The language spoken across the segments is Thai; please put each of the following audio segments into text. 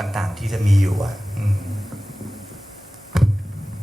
ต่างๆ ที่จะมีอยู่อะ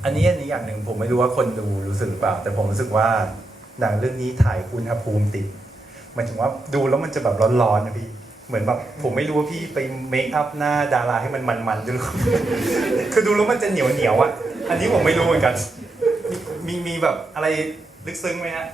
อันนี้อันนี้อย่างหนึ่งผมไม่รู้ว่าคนดูรู้สึกหรือเปล่า แต่ผมรู้สึกว่าหนังเรื่องนี้ถ่ายอุณหภูมิติดหมายถึงว่าดูแล้วมันจะแบบร้อนๆนะพี่เหมือนแบบผมไม่รู้ว่าพี่ไปเมคอัพหน้าดาราให้มันมันๆด้วยหรือเปล่าคือดูแล้วมันจะเหนียวเหนียวๆอะอันนี้ผมไม่รู้เหมือนกัน มีมีแบบอะไรลึกซึ้งไหมฮะ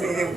จริง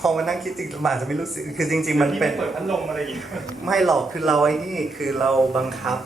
พอมานั่งคิดจริงๆมันอาจจะไม่รู้สึกคือจริง ๆ มันเป็นเปิดพัดลมอะไรอย่างเงี้ยไม่หรอกคือเราไอ้นี่คือเราบังคับ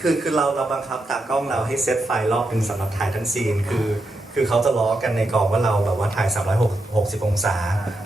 คือคือเราเราบังคับตากล้องเราให้เซตไฟล์รอบหนึ่งสำหรับถ่ายทั้งซีนคือคือเขาจะล้อกันในกองว่าเราแบบว่าถ่าย 360 องศา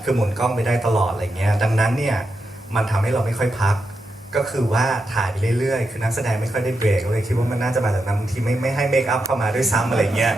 คือหมุนกล้องไปได้ตลอดอะไรเงี้ย ดังนั้นเนี่ย มันทำให้เราไม่ค่อยพัก ก็คือว่าถ่ายไปเรื่อยๆ คือนักแสดงไม่ค่อยได้เบรกเลยคิดว่ามันน่าจะมาจากนั้นบางทีไม่ไม่ให้เมคอัพเข้ามาด้วยซ้ำอะไรเงี้ย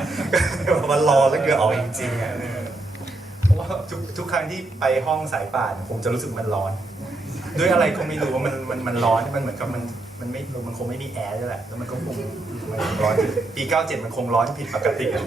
มันรอแล้วเหงื่อออกจริงๆอะเพราะว่า ทุกทุกครั้งที่ไปห้องสายป่านผมจะรู้สึกมันร้อน ด้วยอะไรก็ไม่รู้ว่ามันมันมันร้อนมันเหมือนกับมันมันไม่มันคงไม่มีแอร์ด้วยแหละแล้วมันก็คงมันร้อนปี 97 มันคงร้อนผิดปกติอะ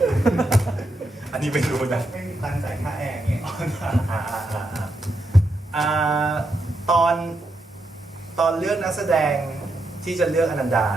อันนี้ไม่รู้นะไม่มีตังค์จ่ายค่าแอร์เงี้ยอ่าอ่าอ่าอ่าอ่าตอนตอนเลือกนักแสดงที่จะเลือกอนันดา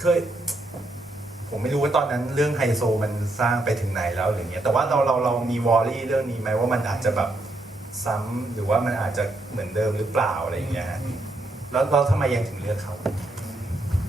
เคย ผมไม่รู้ว่าตอนนั้นเรื่องไฮโซมันสร้างไปถึงไหนแล้วอะไรเงี้ยแต่ว่าเราเราเรามีวอลลี่เรื่องนี้ไหมว่ามันอาจจะแบบซ้ำหรือว่ามันอาจจะเหมือนเดิมหรือเปล่าอะไรอย่างเงี้ยฮะแล้วเราทำไมยังถึงเลือกเขา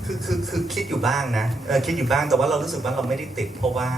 คือคือคือคิดอยู่บ้างนะเออคิดอยู่บ้างแต่ว่าเรารู้สึกว่าเราไม่ได้ติด เพราะว่า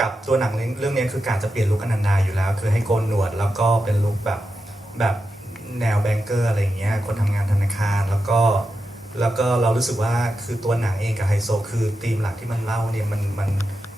กับตัวหนังเรื่องนี้คือการจะเปลี่ยนลุคอนันดาอยู่แล้ว คือให้โกนหนวดแล้วก็เป็นลุคแบบแบบแนวแบงเกอร์อะไรอย่างเงี้ยคนทำงานธนาคารแล้วก็ แล้วก็เรารู้สึกว่าคือตัวหนังเองกับไฮโซ คือธีมหลักที่มันเล่าเนี่ยมันมัน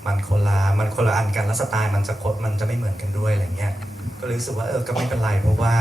มันคนละมันคนละอันกันแล้วสไตล์มันจะคดมันจะไม่เหมือนกันด้วยอะไรเงี้ยก็เลยรู้สึกว่าเออก็ไม่เป็นไรเพราะว่า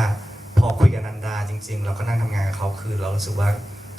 พอคุยกับนันดาจริง ๆ เราก็นั่งทำงานกับเขาคือเรารู้สึกว่า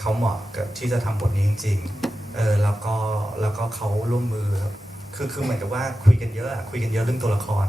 เขาเหมาะกับที่จะทำบทนี้จริงๆเออแล้วก็แล้วก็เขาร่วมมือคือคือเหมือนกับว่าคุยกันเยอะอะคุยกันเยอะเรื่องตัวละคร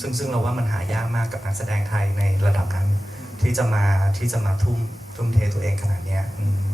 ซึ่งซึ่งเราว่ามันหายากมากกับนักแสดงไทยในระดับนั้น ที่จะมาที่จะมาทุ่มทุ่มเทตัวเองขนาดเนี้ยอืม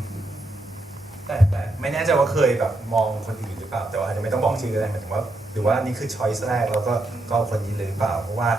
แต่แต่ไม่แน่ใจว่าเคยแบบมองคนอื่นหรือเปล่า แต่ว่าอาจจะไม่ต้องบอกชื่อก็ได้หมายถึงว่า หรือว่านี่คือช้อยส์แรกแล้วก็ก็คนนี้เลยหรือเปล่า เพราะว่า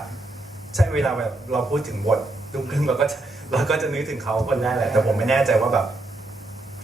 ใช่เวลาแบบเราพูดถึงบทดุ้งขึ้นเราก็จะเราก็จะนึกถึงเขาคนแรกแหละแต่ผมไม่แน่ใจว่าแบบ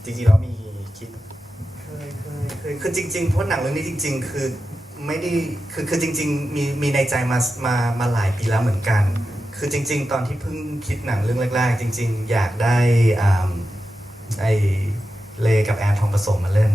จริงๆแล้วมีคิด เคยเคยเคยคือจริงๆเพราะหนังเรื่องนี้จริง ๆ คือไม่ได้คือคือจริง ๆ มีมีในใจมามามาหลายปีแล้วเหมือนกัน คือจริง ๆ ตอนที่เพิ่งคิดหนังเรื่องแรกๆ จริง ๆ อยากได้อ่าไอ เลกับแอนทองผสมมาเล่น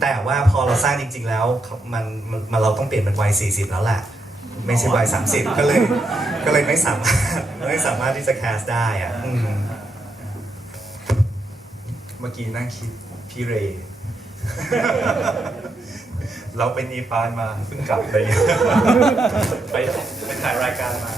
แต่ว่าพอเราสร้างจริง ๆ แล้วมันมันมันเราต้องเปลี่ยนเป็นวัย40 แล้วแหละไม่ใช่วัย30 ก็เลยก็เลยไม่สามารถไม่สามารถที่จะแคสได้อะอืมเมื่อกี้นั่งคิดพี่เรย์เราไปนีปานมาเพิ่งกลับไปไปไปถ่ายรายการมา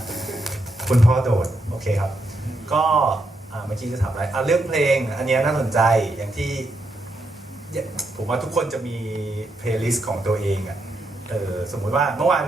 คุณพ่อโดด โอเคครับ ก็ อ่าเมื่อกี้จะถามอะไรอ่าเรื่องเพลง อันเนี้ยน่าสนใจอย่างที่ ผมว่าทุกคนจะมีเพลย์ลิสต์ของตัวเองอะเออสมมุติว่าเมื่อวาน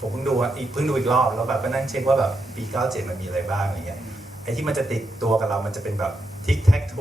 ผมเพิ่งดูอะอีกเพิ่งดูอีกรอบแล้วแบบก็นั่งเช็คว่าแบบปี 97 มันมีอะไรบ้างอะไรเงี้ยไอ้ที่มันจะติดตัวกับเรามันจะเป็นแบบทิกแท็กโท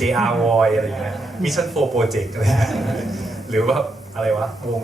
JR Voy อะไรเงี้ย Mission 4 Project อะไรเงี้ยหรือว่าอะไรวะวง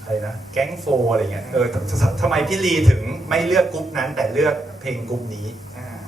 อะไรนะแก๊งโฟอะไรเงี้ยเออทททำไมพี่ลีถึงไม่เลือกกรุ๊ปนั้นแต่เลือกเพลงกรุ๊ปนี้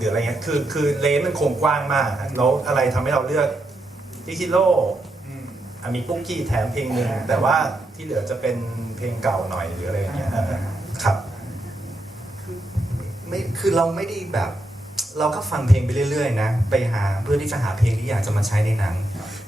หรืออะไรเงี้ยคือคือเลนมันคงกว้างมากอะแล้วอะไรทำให้เราเลือกดิคิโลอะมีปุ๊กกี้แถมเพลงหนึ่งแต่ว่าที่เหลือจะเป็นเพลงเก่าหน่อยหรืออะไรอย่างเงี้ยเออครับ ไม่คือเราไม่ได้แบบ เราก็ฟังเพลงไปเรื่อยๆนะ ไปหาเพื่อที่จะหาเพลงที่อยากจะมาใช้ในหนัง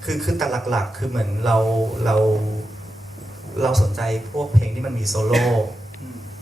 คือคือแต่หลักๆ คือเหมือนเราเรา เราสนใจพวกเพลงที่มันมีโซโล่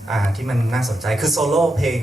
อ่าที่มันน่าสนใจคือโซโล่เพลง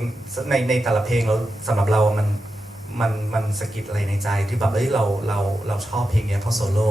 ในในแต่ละเพลงเราสำหรับเรา มันมันมันสะกิดอะไรในใจที่แบบเฮ้ยเราเราเราชอบเพลงเนี้ยเพราะโซโล่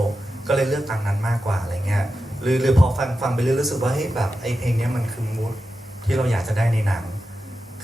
ก็เลยเลือกตามนั้นมากกว่าอะไรเงี้ยหรือหรือพอฟังฟังไปเรื่อยรู้สึกว่าเฮ้ยแบบไอเพลงเนี้ยมันคือมูดที่เราอยากจะได้ในหนัง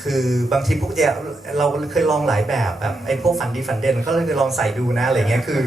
คือบางทีพวกเนี่ยเราเคยลองหลายแบบแบบไอ้พวกฟันดีฟันเด่นก็เลยเคยลองใส่ดูนะอะไรเงี้ยคือ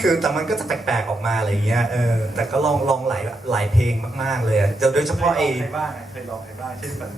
คือแต่มันก็จะแปลกๆออกมาอะไรเงี้ยเออแต่ก็ลองลองหลายหลายเพลงมากๆเลยอะโดยเฉพาะไอ้ใครบ้างอะเคยลองใครบ้างเช่นแบบ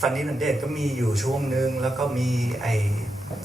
ฟันดี้นันเดนก็มีอยู่ช่วงนึงแล้วก็มีไอ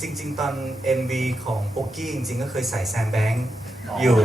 จริง ๆ ตอน MV ของโปกกี้จริงๆก็เคยใส่แซมแบงค์อยู่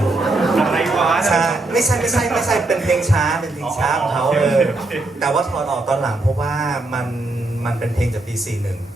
อะไรวะใช่ไม่ใช่ไม่ใช่ไม่ใช่เป็นเพลงช้าเป็นเพลงช้าของเขาเออแต่ว่าถอดออกตอนหลังเพราะว่ามัน มันเป็นเพลงจากปี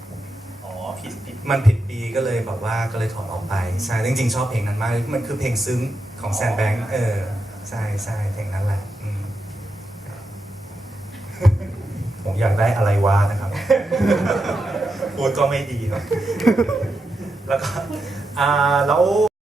41อ๋อผิดผิดมันผิดปีก็เลยแบบว่าก็เลยถอดออกไปใช่จริงๆชอบเพลงนั้นมากมันคือเพลงซึ้งของแซนแบงค์เออใช่ใช่เพลงนั้นแหละอืมผมอยากได้อะไรวะนะครับพูดก็ไม่ดีครับ แล้วก็อ่าแล้ว